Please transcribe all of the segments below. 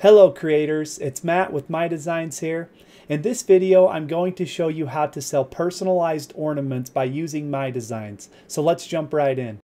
Hello creators, it's Matt with MyDesigns here. In this video, I'm going to show you how to sell personalized ornaments by using MyDesigns. So let's jump right in.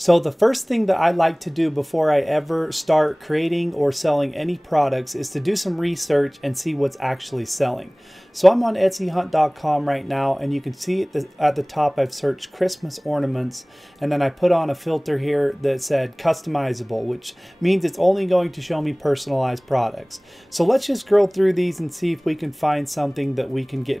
So the first thing that I like to do before I ever start creating or selling any products is to do some research and see what's actually selling. So I'm on etsyhunt.com right now and you can see at the, at the top I've searched Christmas ornaments and then I put on a filter here that said customizable which means it's only going to show me personalized products. So let's just scroll through these and see if we can find something that we can get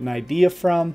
an idea from.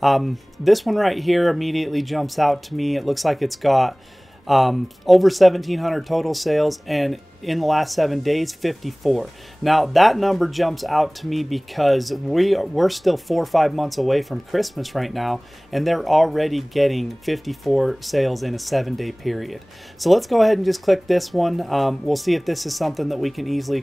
Um, this one right here immediately jumps out to me. It looks like it's got um, over 1,700 total sales, and in the last seven days, 54. Now that number jumps out to me because we are, we're still four or five months away from Christmas right now, and they're already getting 54 sales in a seven-day period. So let's go ahead and just click this one. Um, we'll see if this is something that we can easily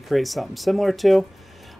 create something similar to.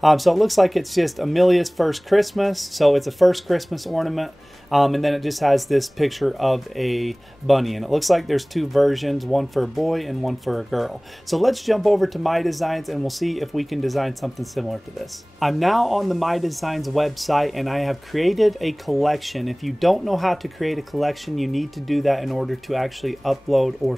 Um, so it looks like it's just Amelia's first Christmas. So it's a first Christmas ornament. Um, and then it just has this picture of a bunny. And it looks like there's two versions, one for a boy and one for a girl. So let's jump over to MyDesigns and we'll see if we can design something similar to this. I'm now on the MyDesigns website and I have created a collection. If you don't know how to create a collection, you need to do that in order to actually upload or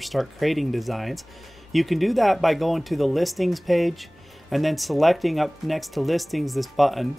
start creating designs. You can do that by going to the listings page and then selecting up next to listings this button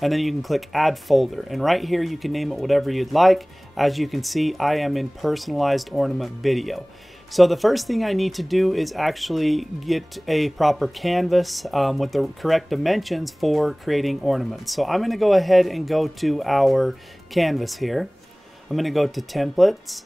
and then you can click add folder. And right here you can name it whatever you'd like. As you can see I am in personalized ornament video. So the first thing I need to do is actually get a proper canvas um, with the correct dimensions for creating ornaments. So I'm going to go ahead and go to our canvas here. I'm going to go to templates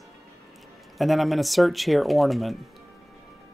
and then I'm going to search here ornament.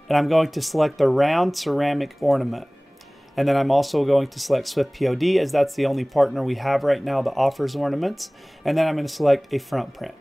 And I'm going to select the round ceramic ornament and then I'm also going to select Swift POD as that's the only partner we have right now that offers ornaments. And then I'm going to select a front print.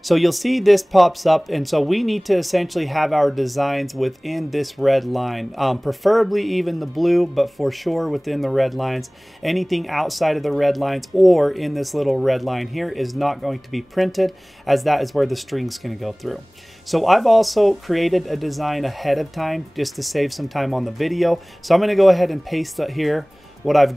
So you'll see this pops up and so we need to essentially have our designs within this red line, um, preferably even the blue, but for sure within the red lines. Anything outside of the red lines or in this little red line here is not going to be printed as that is where the string's going to go through. So I've also created a design ahead of time just to save some time on the video. So I'm going to go ahead and paste here what I've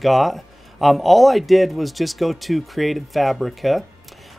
got. Um, all I did was just go to Creative Fabrica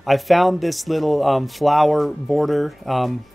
I found this little um, flower border um,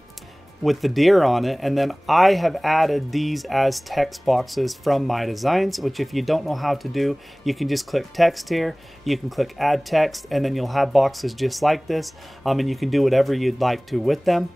with the deer on it and then I have added these as text boxes from MyDesigns which if you don't know how to do you can just click text here you can click add text and then you'll have boxes just like this um, and you can do whatever you'd like to with them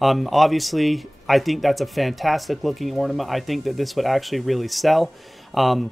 um, obviously I think that's a fantastic looking ornament. I think that this would actually really sell. Um,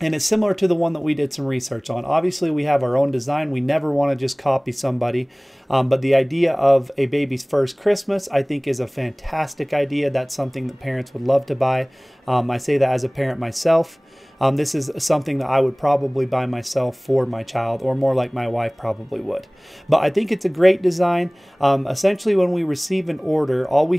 and it's similar to the one that we did some research on. Obviously, we have our own design. We never want to just copy somebody. Um, but the idea of a baby's first Christmas, I think, is a fantastic idea. That's something that parents would love to buy. Um, I say that as a parent myself. Um, this is something that I would probably buy myself for my child, or more like my wife probably would. But I think it's a great design. Um, essentially, when we receive an order, all we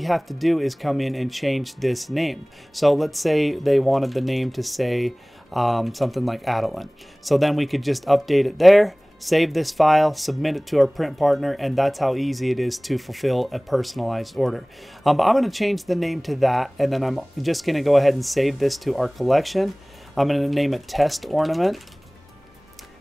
have to do is come in and change this name. So let's say they wanted the name to say, um, something like Adeline. So then we could just update it there, save this file, submit it to our print partner, and that's how easy it is to fulfill a personalized order. Um, but I'm going to change the name to that, and then I'm just going to go ahead and save this to our collection. I'm going to name it Test Ornament.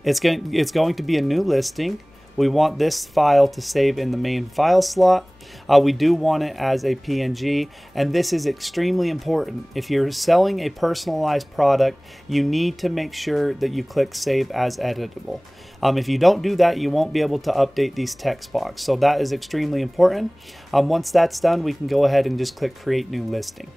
It's going, it's going to be a new listing. We want this file to save in the main file slot. Uh, we do want it as a PNG, and this is extremely important. If you're selling a personalized product, you need to make sure that you click Save as Editable. Um, if you don't do that, you won't be able to update these text box. So that is extremely important. Um, once that's done, we can go ahead and just click Create New Listing.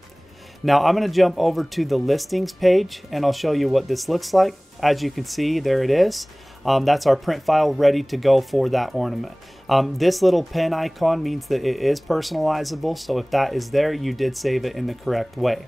Now I'm going to jump over to the listings page and I'll show you what this looks like. As you can see, there it is um, that's our print file ready to go for that ornament. Um, this little pen icon means that it is personalizable, so if that is there, you did save it in the correct way.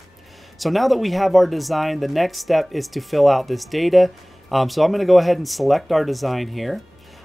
So now that we have our design, the next step is to fill out this data. Um, so I'm going to go ahead and select our design here.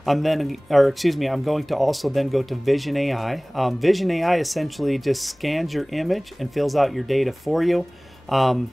I'm then, or excuse me, I'm going to also then go to Vision AI. Um, Vision AI essentially just scans your image and fills out your data for you. Um,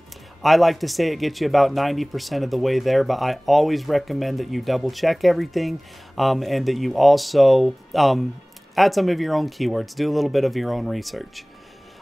I like to say it gets you about 90% of the way there, but I always recommend that you double check everything um, and that you also um, add some of your own keywords, do a little bit of your own research.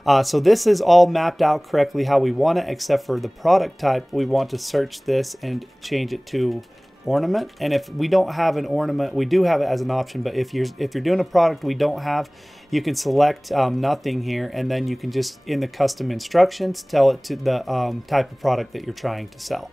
Uh, so this is all mapped out correctly how we want it, except for the product type. We want to search this and change it to ornament. And if we don't have an ornament, we do have it as an option, but if you're, if you're doing a product we don't have, you can select um, nothing here and then you can just in the custom instructions tell it to the um, type of product that you're trying to sell.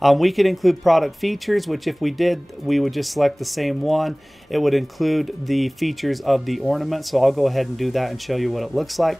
Um, we could include product features, which if we did, we would just select the same one. It would include the features of the ornament. So I'll go ahead and do that and show you what it looks like.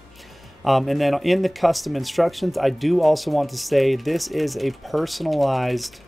Um, and then in the custom instructions, I do also want to say this is a personalized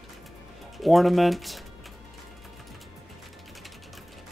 ornament.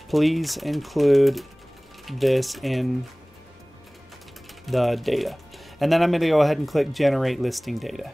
Please include this in the data. And then I'm going to go ahead and click generate listing data.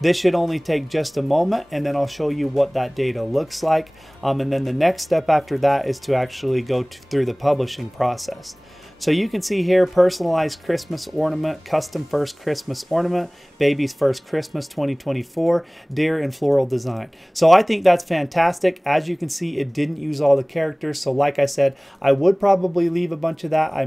This should only take just a moment and then I'll show you what that data looks like. Um, and then the next step after that is to actually go to, through the publishing process. So you can see here, personalized Christmas ornament, custom first Christmas ornament, baby's first Christmas 2024, deer and floral design. So I think that's fantastic. As you can see, it didn't use all the characters. So like I said, I would probably leave a bunch of that. I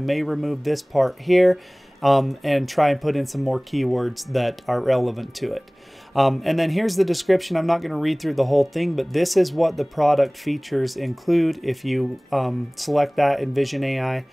may remove this part here um, and try and put in some more keywords that are relevant to it. Um, and then here's the description. I'm not going to read through the whole thing, but this is what the product features include if you um, select that in Vision AI.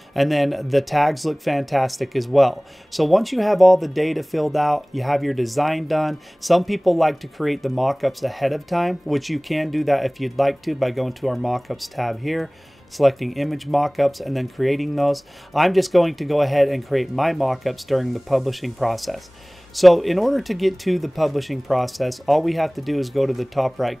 And then the tags look fantastic as well. So once you have all the data filled out, you have your design done. Some people like to create the mockups ahead of time, which you can do that if you'd like to by going to our mockups tab here selecting image mockups and then creating those. I'm just going to go ahead and create my mockups during the publishing process. So in order to get to the publishing process, all we have to do is go to the top right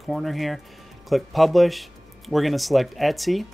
corner here, click publish. We're going to select Etsy.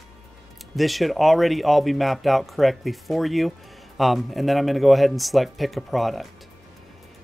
This should already all be mapped out correctly for you. Um, and then I'm going to go ahead and select pick a product.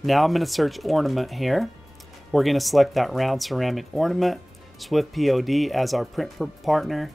Now I'm going to search ornament here. We're going to select that round ceramic ornament, Swift POD as our print partner.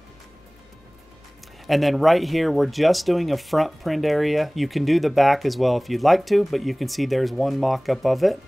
And then right here, we're just doing a front print area. You can do the back as well if you'd like to, but you can see there's one mock-up of it.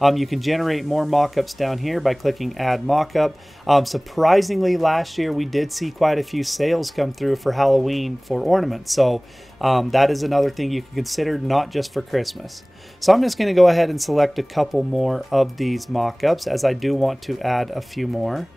Um, you can generate more mockups down here by clicking add mockup. Um, surprisingly, last year we did see quite a few sales come through for Halloween for ornaments. So um, that is another thing you can consider, not just for Christmas. So I'm just going to go ahead and select a couple more of these mockups as I do want to add a few more.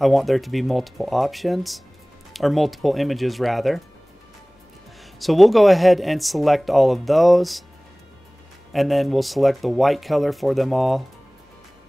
I want there to be multiple options or multiple images rather. So we'll go ahead and select all of those and then we'll select the white color for them all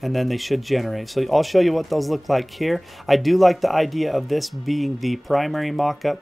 and then they should generate. So I'll show you what those look like here. I do like the idea of this being the primary mockup,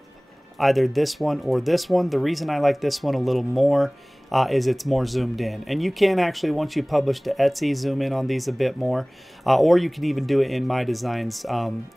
either this one or this one. The reason I like this one a little more uh, is it's more zoomed in. And you can actually, once you publish to Etsy, zoom in on these a bit more. Uh, or you can even do it in MyDesigns um,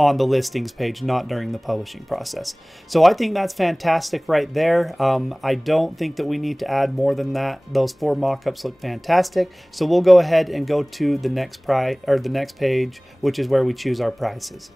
on the listings page, not during the publishing process. So I think that's fantastic right there. Um, I don't think that we need to add more than that. Those four mockups look fantastic. So we'll go ahead and go to the next price or the next page, which is where we choose our prices.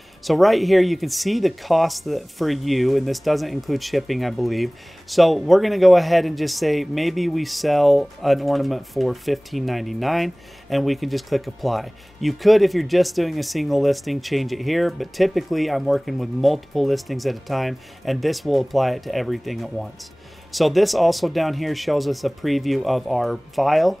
So right here, you can see the cost for you, and this doesn't include shipping, I believe. So we're gonna go ahead and just say, maybe we sell an ornament for $15.99, and we can just click apply. You could, if you're just doing a single listing, change it here, but typically I'm working with multiple listings at a time, and this will apply it to everything at once. So this also down here shows us a preview of our file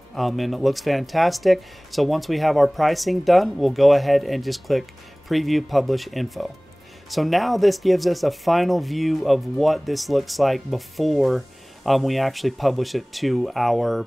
um, and it looks fantastic. So once we have our pricing done, we'll go ahead and just click preview publish info. So now this gives us a final view of what this looks like before um, we actually publish it to our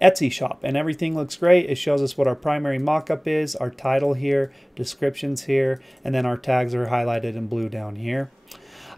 Etsy shop and everything looks great. It shows us what our primary mockup is, our title here, descriptions here, and then our tags are highlighted in blue down here.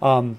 Um,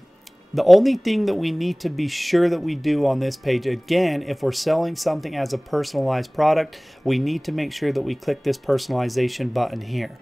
the only thing that we need to be sure that we do on this page, again, if we're selling something as a personalized product, we need to make sure that we click this personalization button here.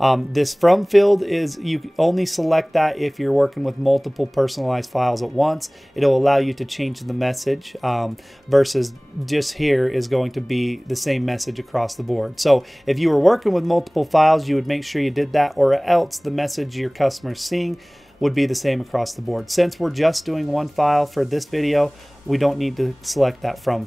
Um, this from field is you only select that if you're working with multiple personalized files at once. It'll allow you to change the message um, versus just here is going to be the same message across the board. So if you were working with multiple files, you would make sure you did that or else the message your customer is seeing would be the same across the board. Since we're just doing one file for this video, we don't need to select that from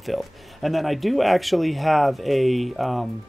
field. And then I do actually have a um,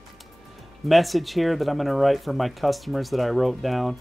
message here that I'm going to write for my customers that I wrote down.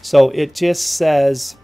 So it just says,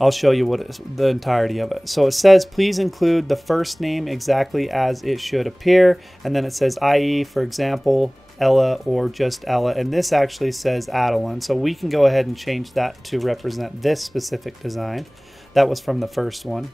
I'll show you what is the entirety of it. So it says, please include the first name exactly as it should appear. And then it says, i.e., for example, Ella or just Ella. And this actually says Adeline. So we can go ahead and change that to represent this specific design. That was from the first one.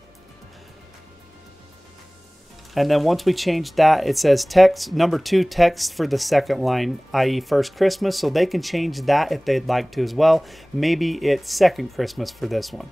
And then once we change that, it says text, number two, text for the second line, i.e. first Christmas. So they can change that if they'd like to as well. Maybe it's second Christmas for this one.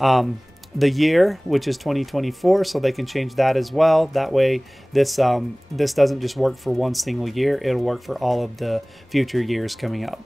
Um, the year, which is 2024, so they can change that as well. That way, this um, this doesn't just work for one single year; it'll work for all of the future years coming up.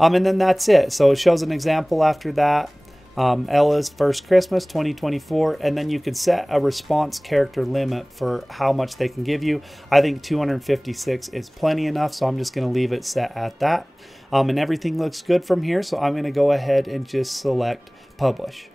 Um, and then that's it. So it shows an example after that um, Ella's First Christmas 2024, and then you can set a response character limit for how much they can give you. I think 256 is plenty enough, so I'm just going to leave it set at that. Um, and everything looks good from here, so I'm going to go ahead and just select Publish.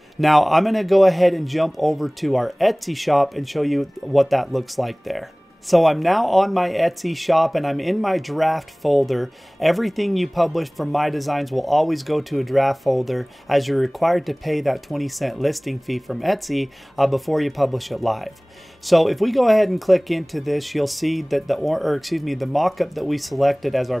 Now I'm going to go ahead and jump over to our Etsy shop and show you what that looks like there. So I'm now on my Etsy shop and I'm in my draft folder. Everything you publish from MyDesigns will always go to a draft folder as you're required to pay that 20 cent listing fee from Etsy uh, before you publish it live. So if we go ahead and click into this, you'll see that the, or, or excuse me, the mockup that we selected as our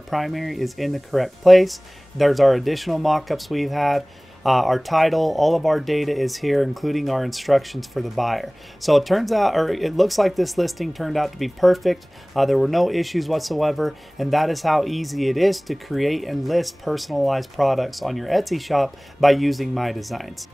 primary is in the correct place. There's our additional mockups we've had. Uh, our title, all of our data is here, including our instructions for the buyer. So it turns out, or it looks like this listing turned out to be perfect. Uh, there were no issues whatsoever, and that is how easy it is to create and list personalized products on your Etsy shop by using MyDesigns.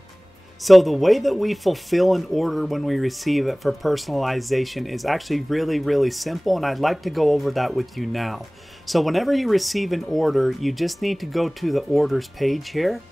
So the way that we fulfill an order when we receive it for personalization is actually really, really simple, and I'd like to go over that with you now. So whenever you receive an order, you just need to go to the orders page here,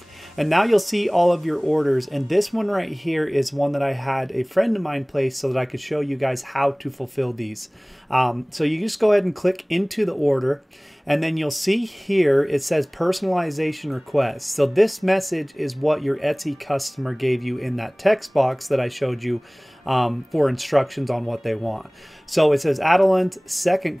and now you'll see all of your orders. And this one right here is one that I had a friend of mine place so that I could show you guys how to fulfill these. Um, so you just go ahead and click into the order and then you'll see here it says personalization request. So this message is what your Etsy customer gave you in that text box that I showed you um, for instructions on what they want. So it says Adeline's second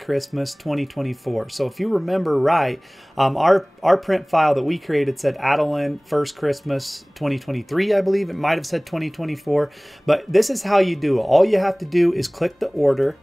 Christmas 2024. So if you remember right, um, our, our print file that we created said Adeline first Christmas 2023, I believe. It might have said 2024, but this is how you do it. All you have to do is click the order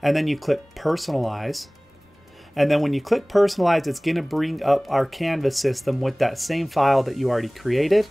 and then you click personalize. And then when you click personalize, it's going to bring up our Canvas system with that same file that you already created.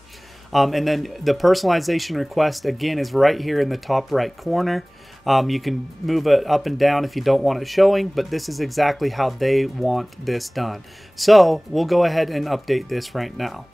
Um, and then the personalization request again is right here in the top right corner. Um, you can move it up and down if you don't want it showing, but this is exactly how they want this done. So we'll go ahead and update this right now.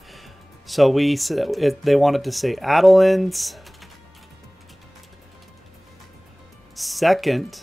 So we they wanted to say Adeline's second.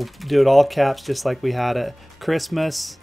We'll do it all caps just like we had it. Christmas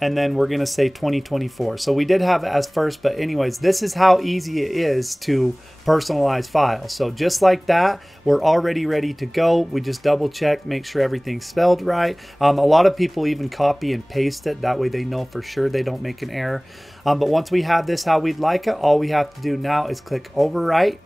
and then we're going to say 2024. So we did have it as first, but anyways, this is how easy it is to personalize files. So just like that, we're already ready to go. We just double check, make sure everything's spelled right. Um, a lot of people even copy and paste it. That way they know for sure they don't make an error. Um, but once we have this how we'd like it, all we have to do now is click overwrite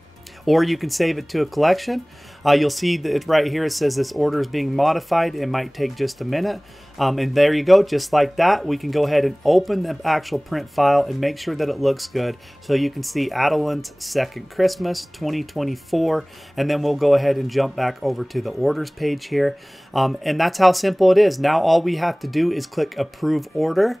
or you can save it to a collection. Uh, you'll see that right here it says this order is being modified. It might take just a minute. Um, and there you go, just like that, we can go ahead and open the actual print file and make sure that it looks good. So you can see Adeline's Second Christmas 2024, and then we'll go ahead and jump back over to the orders page here. Um, and that's how simple it is. Now all we have to do is click Approve Order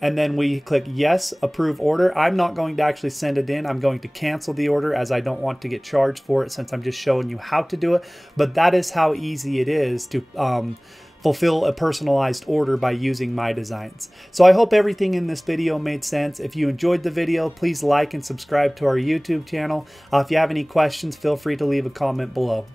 and then we click yes, approve order. I'm not going to actually send it in. I'm going to cancel the order as I don't want to get charged for it since I'm just showing you how to do it. But that is how easy it is to um, fulfill a personalized order by using MyDesigns. So I hope everything in this video made sense. If you enjoyed the video, please like and subscribe to our YouTube channel. Uh, if you have any questions, feel free to leave a comment below.